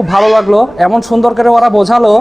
খুব ভালো লাগল, এমন সুন্দর করে ওরা বোঝালো।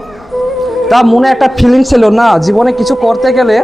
তা মনে একটা ফিলিং ছিল না, জীবনে কিছু করতে গেলে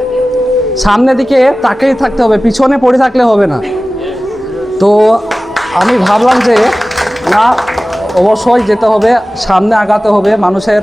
সামনের দিকে তাকেই থাকতে হবে, পিছনে পড়ে থাকলে হবে না। তো আমি ভাবলাম যে, না, অবশ্যই যেতে হবে, সামনে আগাতে হবে, মানুষের,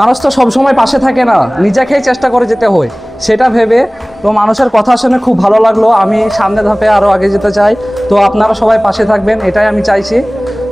মানুষ তো সবসময় পাশে থাকে না, নিজেকেই চেষ্টা করে যেতে হয়, সেটা ভেবে তো মানুষের কথা শুনে খুব ভালো লাগল। আমি সামনে ধাপে আরও আগে যেতে চাই, তো আপনারা সবাই পাশে থাকবেন, এটাই আমি চাইছি।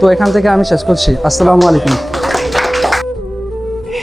তো এখান থেকে আমি শেষ করছি। আসসালামু আলাইকুম।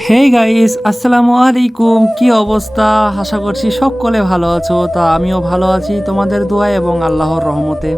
হেই গাইস আসসালামু আলাইকুম। কি অবস্থা? আশা করছি সকলে ভালো আছো। তা আমিও ভালো আছি তোমাদের দোয়া এবং আল্লাহর রহমতে।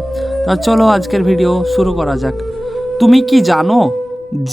তা চলো আজকের ভিডিও শুরু করা যাক। তুমি কি জানো,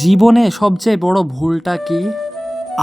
জীবনে সবচেয়ে বড় ভুলটা কি?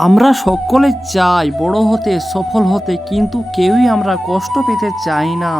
আমরা সকলে চাই বড় হতে, সফল হতে, কিন্তু কেউই আমরা কষ্ট পেতে চাই না।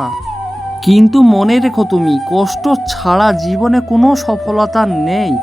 কিন্তু মনে রেখো তুমি, কষ্ট ছাড়া জীবনে কোনো সফলতা নেই।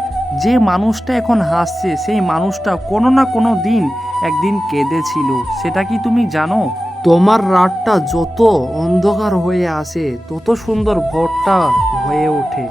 যে মানুষটা এখন হাসছে, সেই মানুষটা কোনো না কোনো দিন একদিন কেঁদেছিল। সেটা কি তুমি জানো? তোমার রাতটা যত অন্ধকার হয়ে আসে, তত সুন্দর ভোরটা হয়ে ওঠে।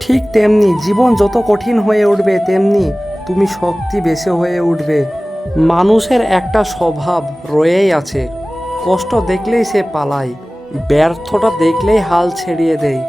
ঠিক তেমনি জীবন যত কঠিন হয়ে উঠবে, তেমনি তুমি শক্তি বেশি হয়ে উঠবে। মানুষের একটা স্বভাব রয়েই আছে। কষ্ট দেখলেই সে পালায়। ব্যর্থটা দেখলেই হাল ছেড়িয়ে দেয়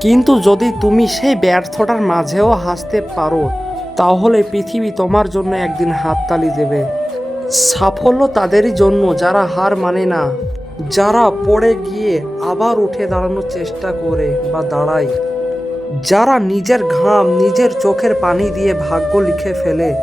কিন্তু যদি তুমি সেই ব্যর্থটার মাঝেও হাসতে পারো, তাহলে পৃথিবী তোমার জন্য একদিন হাততালি দেবে। সাফল্য তাদেরই জন্য, যারা হার মানে না, যারা পড়ে গিয়ে আবার উঠে দাঁড়ানোর চেষ্টা করে বা দাঁড়ায়। যারা নিজের ঘাম নিজের চোখের পানি দিয়ে ভাগ্য লিখে ফেলে,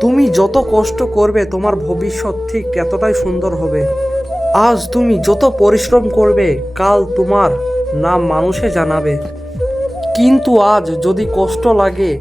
তুমি যত কষ্ট করবে, তোমার ভবিষ্যৎ ঠিক এতটাই সুন্দর হবে। আজ তুমি যত পরিশ্রম করবে, কাল তোমার নাম মানুষে জানাবে। কিন্তু আজ যদি কষ্ট লাগে,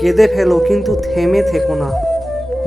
কেঁদে ফেলো, কিন্তু থেমে থেকো না।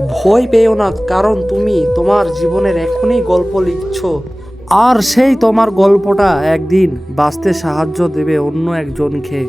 ভয় পেও না, কারণ তুমি তোমার জীবনের এখনই গল্প লিখছো। আর সেই তোমার গল্পটা একদিন বাঁচতে সাহায্য দেবে অন্য একজনকে।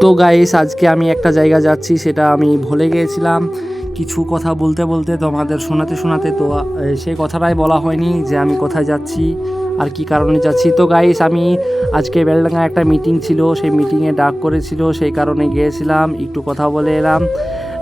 তো গাইস আজকে আমি একটা জায়গা যাচ্ছি, সেটা আমি ভুলে গিয়েছিলাম। কিছু কথা বলতে বলতে তোমাদের শোনাতে শোনাতে তো সেই কথাটাই বলা হয়নি যে আমি কোথায় যাচ্ছি, আর কি কারণে যাচ্ছি। তো গাইস আমি আজকে বেলডাঙ্গা একটা মিটিং ছিল, সেই মিটিংয়ে ডাক করেছিল, সেই কারণে গিয়েছিলাম, একটু কথা বলে এলাম।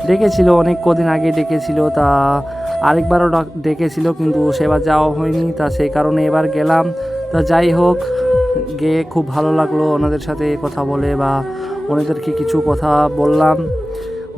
ডেকেছিল, অনেক কদিন আগে ডেকেছিল, তা আরেকবারও ডাক- ডেকেছিল, কিন্তু সেবার যাওয়া হয়নি, তা সেই কারণে এবার গেলাম। তা যাই হোক, গিয়ে খুব ভালো লাগল ওনাদের সাথে কথা বলে বা ওনাদেরকে কিছু কথা বললাম।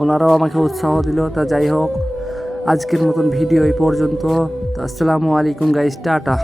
ওনারাও আমাকে উৎসাহ দিল, তা যাই হোক, আজকের মতন ভিডিও এই পর্যন্ত। তো আসসালামু আলাইকুম গাইস টাটা।